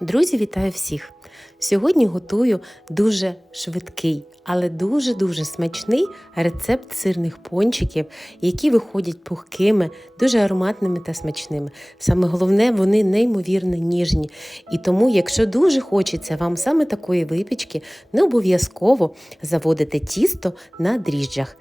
Друзі, вітаю всіх! Сьогодні готую дуже швидкий, але дуже-дуже смачний рецепт сирних пончиків, які виходять пухкими, дуже ароматними та смачними. Саме головне, вони неймовірно ніжні. І тому, якщо дуже хочеться вам саме такої випічки, не обов'язково заводити тісто на дріжджах.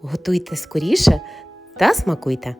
Готуйте скоріше та смакуйте!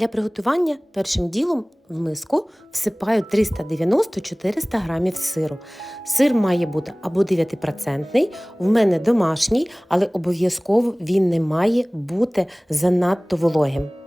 Для приготування першим ділом в миску всипаю 390-400 грамів сиру. Сир має бути або 9%, в мене домашній, але обов'язково він не має бути занадто вологим.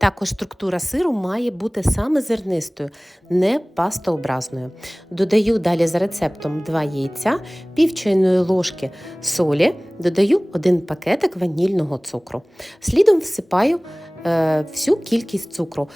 Також структура сиру має бути саме зернистою, не пастообразною. Додаю далі за рецептом 2 яйця, пів чайної ложки солі, додаю 1 пакетик ванільного цукру. Слідом всипаю е, всю кількість цукру.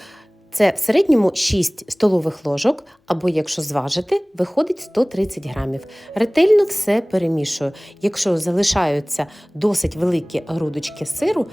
Це в середньому 6 столових ложок, або якщо зважити, виходить 130 грамів. Ретельно все перемішую. Якщо залишаються досить великі грудочки сиру,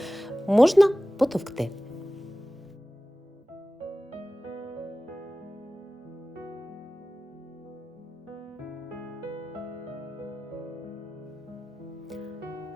можна потовкти.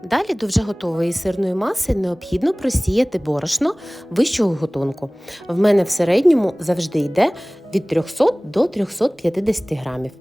Далі до вже готової сирної маси необхідно просіяти борошно вищого готунку. В мене в середньому завжди йде від 300 до 350 грамів.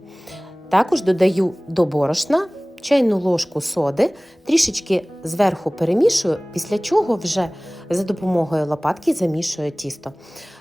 Також додаю до борошна чайну ложку соди, трішечки зверху перемішую, після чого вже за допомогою лопатки замішую тісто.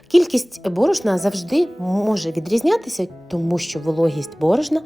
Кількість борошна завжди може відрізнятися, тому що вологість борошна,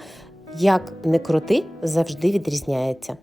як не крути, завжди відрізняється.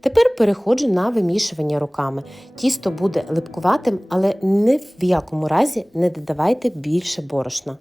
Тепер переходжу на вимішування руками. Тісто буде липкуватим, але ні в якому разі не додавайте більше борошна.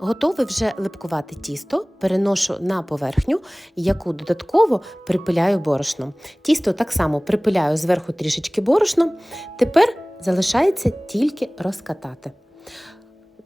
Готове вже липкувати тісто, переношу на поверхню, яку додатково припиляю борошном. Тісто так само припиляю зверху трішечки борошном. Тепер залишається тільки розкатати.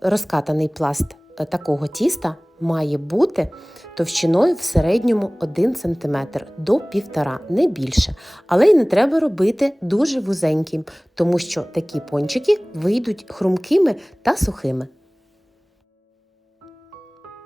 Розкатаний пласт е, такого тіста має бути товщиною в середньому 1 см до 1,5 не більше. Але й не треба робити дуже вузеньким, тому що такі пончики вийдуть хрумкими та сухими.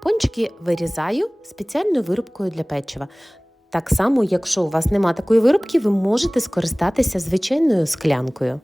Пончики вирізаю спеціальною вирубкою для печива. Так само, якщо у вас нема такої вирубки, ви можете скористатися звичайною склянкою.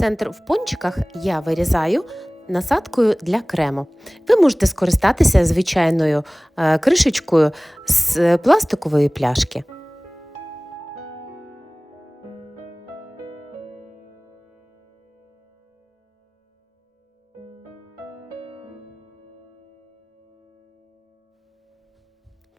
Центр в пончиках я вирізаю насадкою для крему. Ви можете скористатися звичайною е, кришечкою з пластикової пляшки.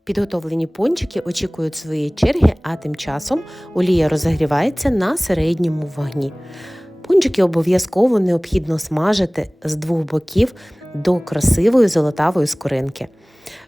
Підготовлені пончики очікують своєї черги, а тим часом олія розігрівається на середньому вогні. Пончики обов'язково необхідно смажити з двох боків до красивої золотавої скоринки.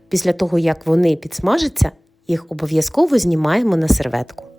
Після того, як вони підсмажаться, їх обов'язково знімаємо на серветку.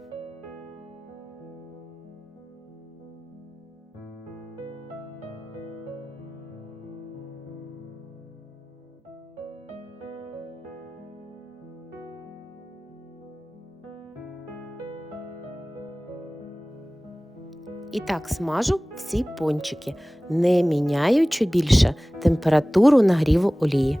І так смажу всі пончики, не міняючи більше температуру нагріву олії.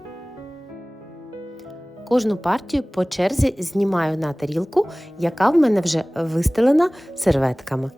Кожну партію по черзі знімаю на тарілку, яка в мене вже вистелена серветками.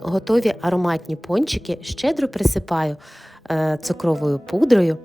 Готові ароматні пончики щедро присипаю е, цукровою пудрою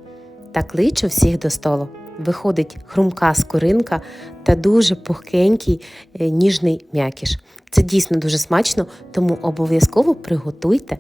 та кличу всіх до столу виходить хрумка скоринка та дуже пухкенький е, ніжний м'якіш. Це дійсно дуже смачно, тому обов'язково приготуйте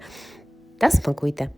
та смакуйте.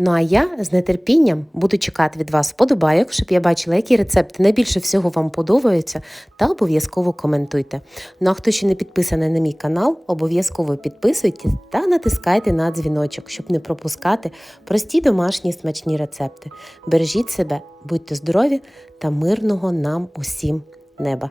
Ну а я з нетерпінням буду чекати від вас вподобайок, щоб я бачила, які рецепти найбільше всього вам подобаються, та обов'язково коментуйте. Ну а хто ще не підписаний на мій канал, обов'язково підписуйтесь та натискайте на дзвіночок, щоб не пропускати прості домашні смачні рецепти. Бережіть себе, будьте здорові та мирного нам усім неба.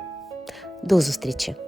До зустрічі!